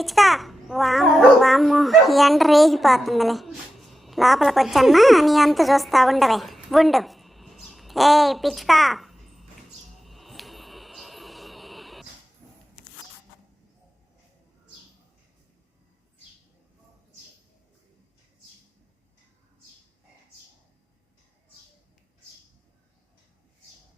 పిచ్చుక? వామ్మో వామ్మో ఎండ రేగిపోతుందిలే. లోపలికి వచ్చన్నా నీ అంత చూస్తా ఉండవే. ఉండు. ఏ పిచ్చుక.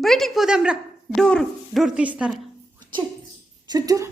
బయటికి పోదాం రా. డోర్ డోర్ తీస్తారా? వచ్చి. చుట్టూరా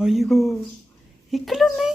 అయ్యో. ఎక్కడ ఉన్నాయి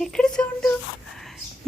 ఎక్కడ సౌండ్?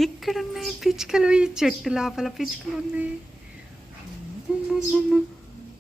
ఎక్కడ ఉన్నాయి పిచ్చుకలు ఈ చెట్టు లోపల పిచ్చుకలు ఉన్నాయి.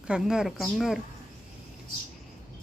కంగారు కంగారు.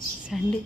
సండి.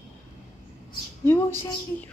ఏమో సండి.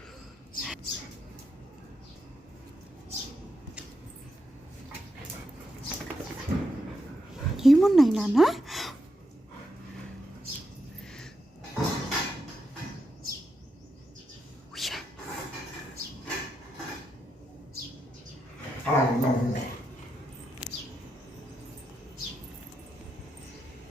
ఏమున్నాయి నాన్న.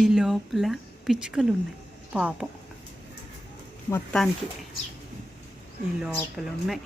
ఈ లోపల పిచ్చుకలు ఉన్నాయి పాపం. మొత్తానికి ఈ లోపల ఉన్నాయి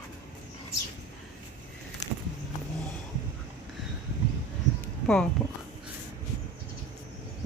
పాపం.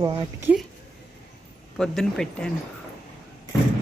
వాటికి పొద్దున పెట్టాను.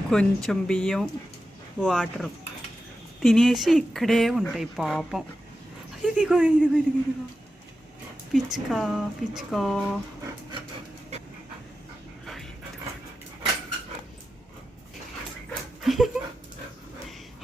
కొంచెం బియ్యం వాటర్ తినేసి ఇక్కడే ఉంటాయి పాపం. ఇదిగో ఇదిగో ఇదిగో ఇదిగో. పిచ్చుక పిచ్చుక.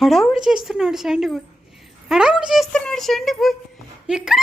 హడావుడి చేస్తున్నాడు సండి పోయి హడావుడి చేస్తున్నాడు సండి పోయి ఎక్కడ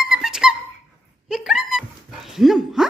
Efendim ha?